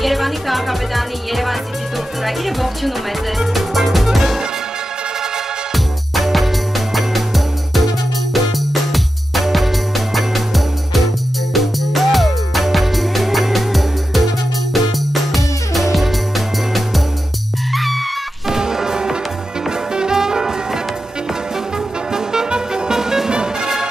Երևանի քաղաքապետարանի Երևանցի դիտող ծրագիրը ողջունում է ձեզ։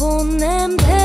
will them.